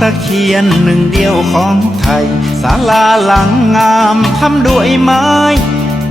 ตะเคียนหนึ่งเดียวของไทยศาลาหลังงามทำด้วยไม้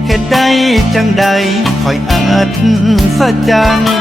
เหตุใดจังใดคอยอัศจรรย์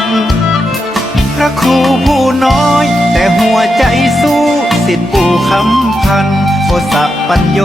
พระครูผู้น้อย แต่หัวใจสู้สิทธิปู่คำพันโอสะปัญโย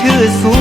ชื่อสุ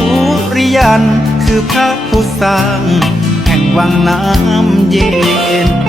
ริยัน คือพระผู้สร้าง แห่งวังน้ำเย็น